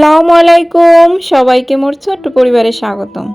আসসালামু আলাইকুম। সবাইকে মোর ছোট্ট পরিবারে স্বাগতম।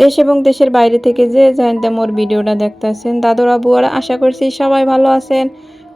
দেশ এবং দেশের বাইরে থেকে যে জানতে মোর ভিডিওটা দেখতেছেন, দাদুর আবুয়ারা আশা করছি সবাই ভালো আছেন।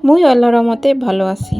মুই আল্লাহর রহমতে ভালো আছি।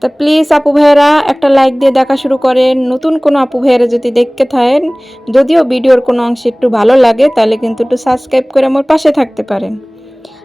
তা প্লিজ আপু ভাইয়েরা, একটা লাইক দিয়ে দেখা শুরু করেন। নতুন কোনো আপু ভাইয়েরা যদি দেখতে থাকেন, যদিও ভিডিওর কোনো অংশ একটু ভালো লাগে, তাহলে কিন্তু একটু সাবস্ক্রাইব করে আমার পাশে থাকতে পারেন।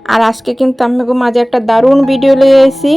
আর আজকে কিন্তু আমি মাঝে একটা দারুণ ভিডিও লিয়ে এসেছি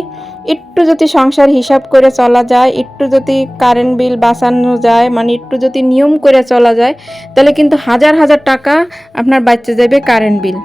একটু যদি সংসার হিসাব করে চলা যায়, একটু যদি কারেন্ট বিল বাঁচানো যায় মানে একটু যদি নিয়ম করে চলা যায়, তাহলে কিন্তু হাজার হাজার টাকা আপনার বাচ্চা যাবে কারেন্ট বিল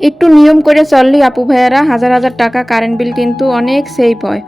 একটু নিয়ম করে চললি আপু ভাইয়ারা হাজার হাজার টাকা কারেন্ট বিল কিন্তু অনেক সেভ হয়।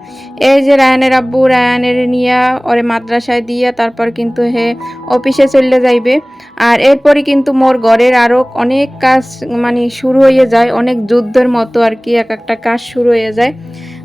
এই যে রায়ানের আব্বু, রায়ানের নিয়া, ওরে মাদ্রাসায় দিয়া তারপর কিন্তু হে অফিসে চলে যাইবে। আর এরপরে কিন্তু মোর ঘরের আরও অনেক কাজ মানে শুরু হয়ে যায়, অনেক যুদ্ধের মতো আর কি, এক একটা কাজ শুরু হয়ে যায়।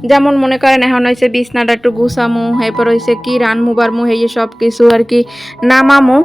যেমন মনে করেন এখন হয়েছে বিছনাটা একটু গুছামু, এরপর হয়েছে কি রানমু বারমু হইয়ে সব কিছু আর কি, নামামু।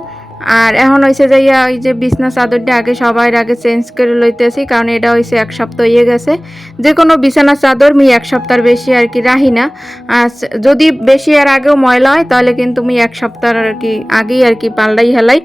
আর এখন হয়েছে যে ইয়া ওই যে বিছনা চাদরটা আগে সবার আগে চেঞ্জ করে লইতেছি, কারণ এটা হয়েছে এক সপ্তাহ হয়ে গেছে। যে কোনো বিছানা চাদর মি এক সপ্তাহ বেশি আর কি রাহি না। যদি বেশি আর আগেও ময়লা হয়, তাহলে কিন্তু মি এক সপ্তাহ আর কি আগেই আর কি পাল্টাই হেলাই।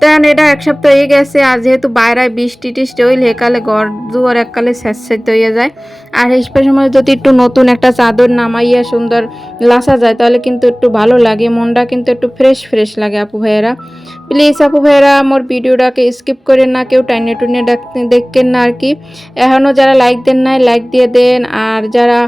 তেন এটা এক সপ্তাহ হয়ে গেছে, আর যেহেতু বাইরায় বৃষ্টি টিষ্টি হইলে একালে ঘর দুয়ার এককালে স্যাঁত হয়ে যায়। আর এই সময় যদি একটু নতুন একটা চাদর নামাইয়া সুন্দর লাসা যায়, তাহলে কিন্তু একটু ভালো লাগে, মনটা কিন্তু একটু ফ্রেশ ফ্রেশ লাগে আপু ভাইয়েরা। প্লিজ আপু ভাইয়েরা, আমার ভিডিওটাকে স্কিপ করেন না, কেউ টাইনে টুনে দেখেন না আর কি। এখনও যারা লাইক দেন নাই লাইক দিয়ে দেন, আর যারা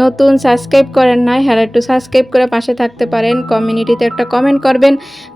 নতুন সাবস্ক্রাইব করেন নাই হ্যাঁ একটু সাবস্ক্রাইব করে পাশে থাকতে পারেন, কমিউনিটিতে একটা কমেন্ট করবেন,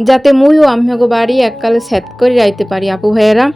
যাতে মুইও আমিও বাড়ি এককালে সেট করে যাইতে পারি, আপু ভাইয়েরা।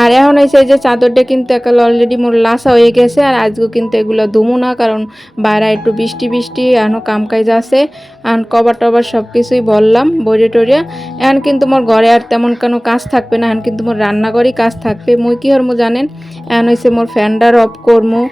আর এখন হয়েছে যে চাদরটা কিন্তু একাল অলরেডি মোর লাসা হয়ে গেছে, আর আজকেও কিন্তু এগুলো ধুমু না, কারণ বাইরে একটু বৃষ্টি বৃষ্টি এখনও কাম কাজ আছে এখন কভার টভার সব কিছুই বললাম বড়ে টরিয়া এখন কিন্তু মোর ঘরে আর তেমন কোনো কাজ থাকবে না, এখন কিন্তু মোর রান্নাঘরই কাজ থাকবে, মুই কি হরমু জানেন? এখন হয়েছে মোর ফ্যানডার অফ করমু,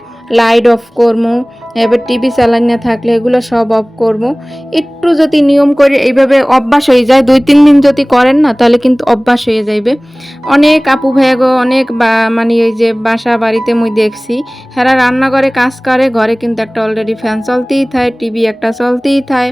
লাইট অফ করমু এবার টিভি চালাই না থাকলে এগুলো সব অফ করব। একটু যদি নিয়ম করে এইভাবে অভ্যাস হয়ে যায়, দুই তিন দিন যদি করেন না, তাহলে কিন্তু অভ্যাস হয়ে যাইবে। অনেক আপু ভাইগো অনেক বা মানে এই যে বাসা বাড়িতে মুই দেখছি, হেরা রান্না করে কাজ করে, ঘরে কিন্তু একটা অলরেডি ফ্যান চলতেই থাকে টিভি একটা চলতেই থাকে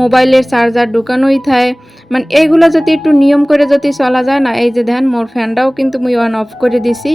মোবাইলের চার্জার ঢুকানোই থাকে মানে এইগুলো যদি একটু নিয়ম করে যদি চলা যায় না, এই যে দেন মোর ফ্যানটাও কিন্তু মুই অন অফ করে দিছি।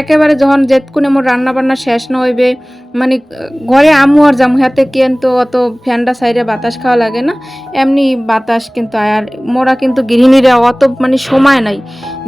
একেবারে যখন যেতকুনে মোর রান্না বান্না শেষ না হইবে মানে ঘরে আমু আর জামু হাতে কিন্তু অত ফ্যানটা সাইডে বাতাস খাওয়া লাগে না। এমনি বাতাস কিন্তু, আর মোরা কিন্তু গৃহিণীরা অত মানে সময় নাই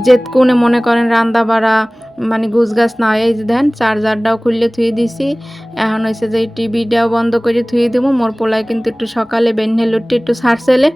যে কোনে মনে করেন রান্দা বাড়া মানে গুছ গাছ না, এই যে দেন চার্জারটাও খুললে থুয়ে দিছি। এখন হয়েছে যে টিভিটাও বন্ধ করে থুয়ে দিব মোর পোলায় কিন্তু একটু সকালে বেনহে লুটে একটু ছাড়ছেলে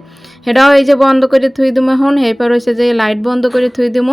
সেটাও এই যে বন্ধ করে থুই দিব এখন, এরপর হয়েছে যে লাইট বন্ধ করে থুই দিব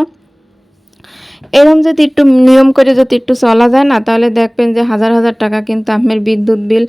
এরকম যদি একটু নিয়ম করে যদি একটু চলা যায় না, তাহলে দেখবেন যে হাজার হাজার টাকা কিন্তু আপনার বিদ্যুৎ বিল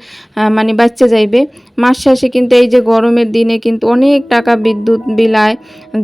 মানে বাচ্চা যাইবে। মাস শেষে কিন্তু এই যে গরমের দিনে কিন্তু অনেক টাকা বিদ্যুৎ বিল আয়,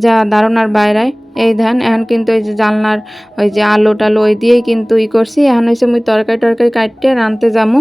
যা ধারণার বাইরায় এই ধান, এখন কিন্তু ওই যে জানলার ওই যে আলো টালো ওই দিয়েই কিন্তু ই করছি। এখন হয়েছে মুই তরকারি টরকারি কাটতে রানতে যামু।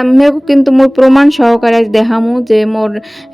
আমিও কিন্তু মোর প্রমাণ সহকারে দেখামু যে মোর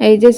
এই যে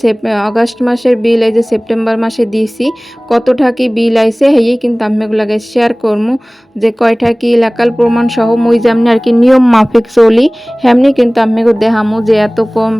অগাস্ট মাসের বিল, এই যে সেপ্টেম্বর মাসে দিছি, কতটা কি বিল আইসে হেই কিন্তু আমি লাগে শেয়ার করমু যে কয়টা কি এলাকাল প্রমাণ সহ মুই যেমনি আর কি নিয়ম মাফিক চলি, হেমনি কিন্তু আমি দেখামু যে এত কম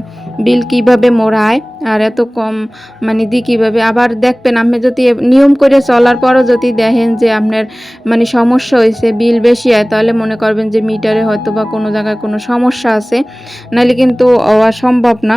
বিল কীভাবে মোড়ায় আর এত কম মানে দি কীভাবে? আবার দেখবেন আপনি যদি নিয়ম করে চলার পরও যদি দেখেন যে আপনার মানে সমস্যা হয়েছে বিল বেশি হয়, তাহলে মনে করবেন যে মিটারে হয়তো বা কোনো জায়গায় কোনো সমস্যা আছে। নাহলে কিন্তু হওয়া সম্ভব না।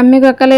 আমি সকালে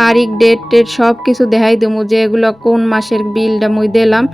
তারিখ ডেট টেট সব কিছু দেখাই দেবো যে এগুলো কোন মাসের বিলটা মুই দিলাম।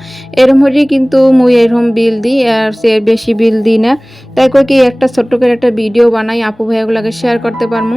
এরম হলেই কিন্তু মুই এরকম বিল দিই, আর সে বেশি বিল দিই না। তাই করে কি একটা ছোট্ট করে একটা ভিডিও বানাই, আপু ভাইয়াগুলোকে শেয়ার করতে পারব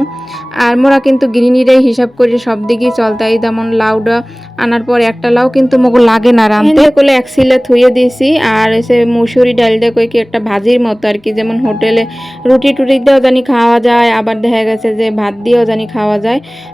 আর মোরা কিন্তু গৃহিণীরাই হিসাব করে সব দিকেই চলতাই যেমন লাউটা আনার পর একটা লাউ কিন্তু মগো লাগে না রাঁধতে। করলে এক সিলে থুয়ে দিয়েছি আর এসে মুসুরি ডাল দিয়ে কই কি একটা ভাজির মতো আর কি, যেমন হোটেলে রুটি টুটি দিয়েও জানি খাওয়া যায়, আবার দেখা গেছে যে ভাত দিয়েও জানি খাওয়া যায়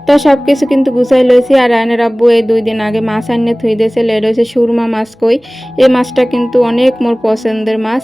তো সব কিছু কিন্তু গুছাই লইছি। আর আয়নের আব্বু এই দুই দিন আগে মাছ আনিয়ে থুই দিয়েছে লেট হয়েছে সুরমা মাছ কই। এই মাছটা কিন্তু অনেক মোর পছন্দের মাছ।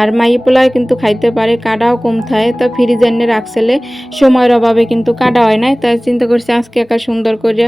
আর মাই পোলায় কিন্তু খাইতে পারে, কাটাও কম থাকে। তো ফ্রিজ এনে রাখছিলে, সময়ের অভাবে কিন্তু কাটা হয় নাই। তাই চিন্তা করছি আজকে একা সুন্দর করে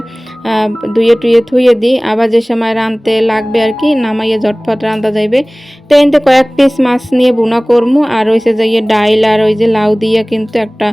ধুয়ে টুয়ে থুয়ে দিই। আবার যে সময় রাঁধতে লাগবে আর কি, নামাইয়ে ঝটফট রাঁধা যাইবে। তো এনতে কয়েক পিস মাছ নিয়ে বুনা করমু। আর হয়েছে যে ইয়ে ডাইল আর ওই যে লাউ দিয়ে কিন্তু একটা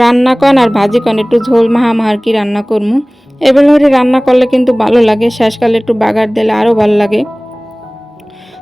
রান্না কন আর ভাজি কন একটু ঝোল মাহা মাহার কি রান্না করমু। এবেলারি রান্না করলে কিন্তু ভালো লাগে, শেষকালে একটু বাগার দিলে আরও ভালো লাগে।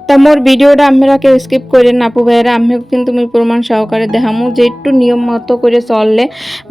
তা মোর ভিডিওটা আপনারা কেউ স্কিপ করেন আপু ভাইয়েরা। আমিও কিন্তু আমি প্রমাণ সহকারে দেখামু যে একটু নিয়ম মতো করে চললে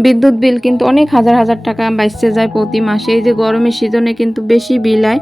বিদ্যুৎ বিল কিন্তু অনেক হাজার হাজার টাকা বাইসে যায় প্রতি মাসে। এই যে গরমের সিজনে কিন্তু বেশি বিল হয়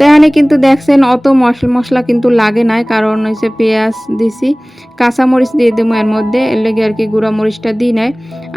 তো এখানে কিন্তু দেখছেন অত মশলা মশলা কিন্তু লাগে নাই, কারণ হচ্ছে পেঁয়াজ দিছি, কাঁচামরিচ দিয়ে দেবো এর মধ্যে, এর লেগে আর কি গুঁড়া মরিচটা দিই নাই,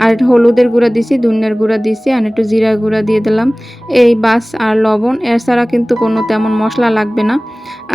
আর হলুদের গুঁড়া দিছি ধনিয়ার গুঁড়া দিছি, আর একটু জিরা গুঁড়া দিয়ে দিলাম, এই বাস আর লবণ এছাড়া কিন্তু কোনো তেমন মশলা লাগবে না,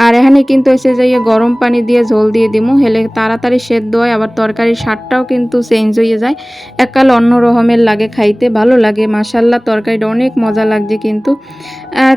আর এখানে কিন্তু এসে যাইয়ে গরম পানি দিয়ে ঝোল দিয়ে দিমু, হেলে তাড়াতাড়ি সেদ্ধ হয়, আবার তরকারির স্বাদটাও কিন্তু চেঞ্জ হয়ে যায় একাল অন্য রকমের লাগে খাইতে, ভালো লাগে মাসাল্লাহ তরকারিটা অনেক মজা লাগছে কিন্তু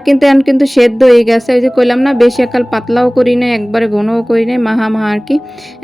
কিন্তু এখন কিন্তু সেদ্ধ হয়ে গেছে। যে কইলাম না, বেশি একাল পাতলাও করি না একবারে ঘনও করি না মাহা মাহা আর কি।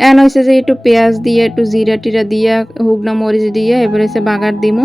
এখন হয়েছে যে একটু পেঁয়াজ দিয়ে, একটু জিরা টিরা দিয়ে হুগনা মরিচ দিয়ে এবার হচ্ছে বাগার দিমু।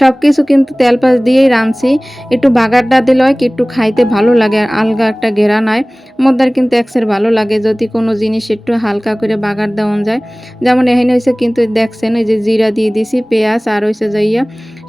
সব কিছু কিন্তু তেল পাঁচ দিয়েই রাঁধছি। একটু বাগারটা দিলে হয় কি, একটু খাইতে ভালো লাগে, আর আলগা একটা ঘেরা নাই। মদ্দার কিন্তু একসের ভালো লাগে, যদি কোনো জিনিস একটু হালকা করে বাগার দেওয়া যায়। যেমন এখানে হয়েছে কিন্তু দেখছেন, এই যে জিরা দিয়ে দিছি, পেঁয়াজ, আর হয়েছে যাইয়া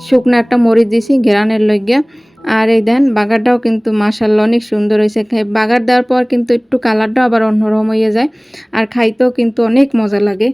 শুকনো একটা মরিচ দিছি, ঘেরানের লইগিয়া। আর এই দেন, বাগারটাও কিন্তু মাসাল্লা অনেক সুন্দর হয়েছে। বাগার দেওয়ার পর কিন্তু একটু কালারটাও আবার অন্যরকম হয়ে যায়। আর খাইতেও কিন্তু অনেক মজা লাগে।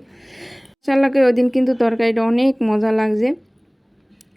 মাসাল্লাহকে ওই দিন কিন্তু তরকারিটা অনেক মজা লাগছে।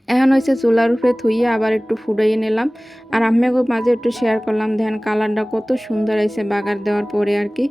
এখন হয়েছে চুলার উপরে থুইয়ে আবার একটু ফুটাইয়ে নিলাম। আর আম্মেগো মাঝে একটু শেয়ার করলাম, দেখেন কালারটা কত সুন্দর হয়েছে বাগার দেওয়ার পরে আর কি।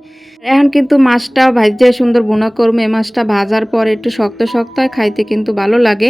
এখন কিন্তু মাছটা ভাজতে সুন্দর বোনা করব এই মাছটা ভাজার পরে একটু শক্ত শক্ত হয়, খাইতে কিন্তু ভালো লাগে।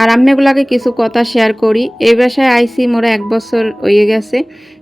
আর আম্মেগুলাকে কিছু কথা শেয়ার করি, এই বাসায় আইসি মোরা এক বছর হয়ে গেছে।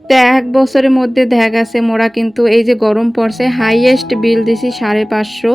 তো এক বছরের মধ্যে দেখা গেছে মোরা কিন্তু এই যে গরম পড়ছে হাইয়েস্ট বিল দিছি সাড়ে পাঁচশো।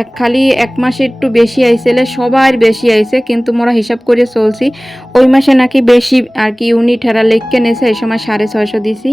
এক খালি এক মাসে একটু বেশি আইসেলে সবার বেশি আইছে কিন্তু মোরা হিসাব করে চলছি, ওই মাসে নাকি বেশি আর কি ইউনিট হারা লেখকে নেছে, এই সময় সাড়ে ছয়শো দিছি।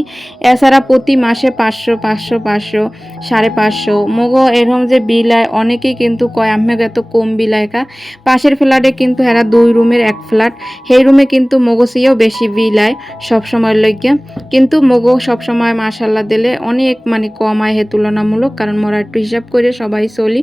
এছাড়া প্রতি মাসে পাঁচশো পাঁচশো পাঁচশো, সাড়ে পাঁচশো। মগো এরকম যে বিল আয়, অনেকেই কিন্তু কয় আমি এত কম বিল আয়কা পাশের ফ্ল্যাটে কিন্তু হেরা দুই রুমের এক ফ্ল্যাট সেই রুমে কিন্তু মগসিও বেশি বিল আয় সবসময়ের লইকে কিন্তু মগো সবসময় মাসাল্লাহ দিলে অনেক মানে কম আয়, হে তুলনামূলক, কারণ মোরা একটু হিসাব করে সবাই চলি।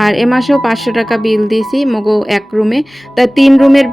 আর এ মাসেও পাঁচশো টাকা বিল দিছি মগো এক রুমে। তা তিন রুমের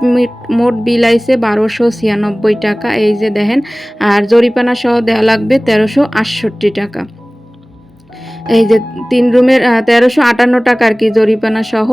মোট বিল আইছে বারোশো ছিয়ানব্বই টাকা, এই যে দেখেন। আর জরিপানা সহ দেওয়া লাগবে তেরোশো আটষট্টি টাকা। এই যে তিন রুমের তেরোশো আটান্ন টাকা আর কি জরিপানা সহ,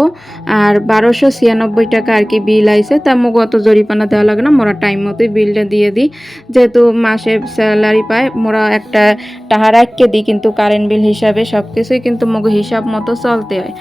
আর বারোশো ছিয়ানব্বই টাকা আর কি বিল আইছে। তা মোক অত জরিপানা দেওয়া লাগে না, মোরা টাইম মতোই বিলটা দিয়ে দিই। যেহেতু মাসে স্যালারি পায়, মোরা একটা টাহার এককে দিই কিন্তু কারেন্ট বিল হিসাবে সব কিছুই কিন্তু মোক হিসাব মতো চলতে হয়।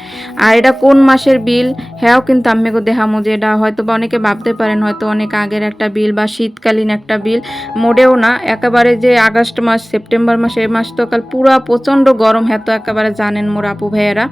আর এটা কোন মাসের বিল হ্যাঁ কিন্তু আমি দেখামো যে এটা হয়তো বা অনেকে ভাবতে পারেন, হয়তো অনেক আগের একটা বিল বা শীতকালীন একটা বিল, মোটেও না। একেবারে যে আগস্ট মাস, সেপ্টেম্বর মাসে এই মাস তো কাল পুরা প্রচণ্ড গরম হ্যাঁ তো একেবারে জানেন মোরা আপু ভাইয়েরা।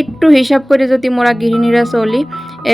একটু হিসাব করে যদি মোরা গৃহিণীরা চলি,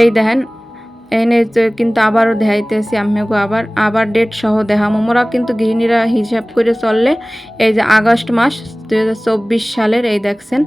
এই দেখেন, এনে কিন্তু আবারও দেখাইতেছি আমিগো আবার আবার ডেট সহ দেখামো। মোরা কিন্তু গৃহিণীরা হিসাব করে চললে, এই যে আগস্ট মাস দু হাজার চব্বিশ সালের, এই দেখছেন।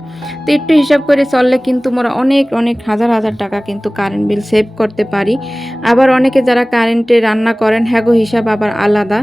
তো একটু হিসাব করে চললে কিন্তু মোরা অনেক অনেক হাজার হাজার টাকা কিন্তু কারেন্ট বিল সেভ করতে পারি। আবার অনেকে যারা কারেন্টে রান্না করেন, হ্যাগো হিসাব আবার আলাদা।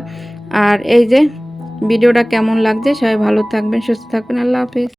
আর এই যে, ভিডিওটা কেমন লাগছে, সবাই ভালো থাকবেন, সুস্থ থাকবেন, আল্লাহ হাফিজ।